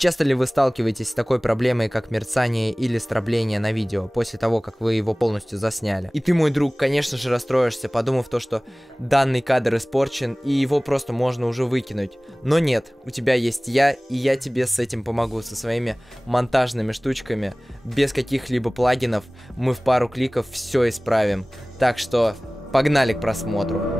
Часто ли вы сталкиваетесь с такой проблемой, как мерцание или стробление на видео, после того, как вы его полностью засняли? И ты, мой друг, конечно же расстроишься, подумав то, что данный кадр испорчен, и его просто можно уже выкинуть. Но нет, у тебя есть я, и я тебе с этим помогу, со своими монтажными штучками, без каких-либо плагинов, мы в пару кликов все исправим. Так что погнали к просмотру.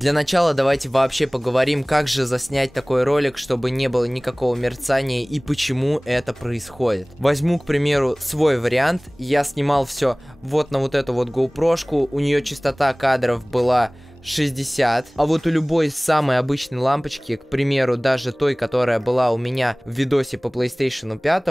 Для начала давайте вообще поговорим, как же заснять такой ролик, чтобы не было никакого мерцания и почему это происходит. Возьму, к примеру, свой вариант. Я снимал все вот на вот эту вот GoPro, у нее частота кадров была 60. А вот у любой самой обычной лампочки, к примеру, даже той, которая была у меня в видосе по PlayStation 5,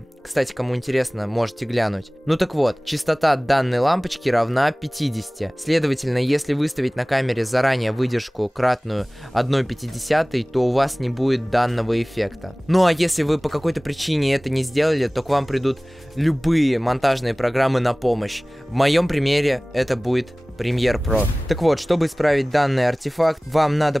кстати, кому интересно, можете глянуть. Ну так вот, частота данной лампочки равна 50. Следовательно, если выставить на камере заранее выдержку кратную 1,50, то у вас не будет данного эффекта. Ну а если вы по какой-то причине это не сделали, то к вам придут любые монтажные программы на помощь. В моем примере это будет Premiere Pro. Так вот, чтобы исправить данный артефакт, вам надо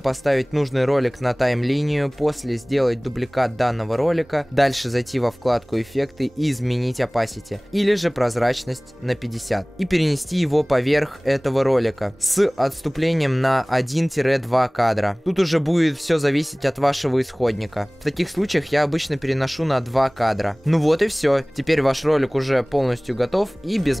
поставить нужный ролик на тайм-линию, после сделать дубликат данного ролика, дальше зайти во вкладку эффекты и изменить opacity, или же прозрачность на 50, и перенести его поверх этого ролика с отступлением на 1-2 кадра. Тут уже будет все зависеть от вашего исходника. В таких случаях я обычно переношу на 2 кадра. Ну вот и все. Теперь ваш ролик уже полностью готов и без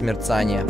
мерцания.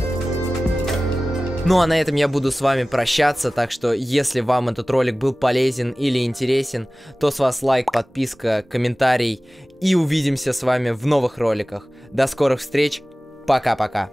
Ну а на этом я буду с вами прощаться, так что если вам этот ролик был полезен или интересен, то с вас лайк, подписка, комментарий и увидимся с вами в новых роликах. До скорых встреч, пока-пока.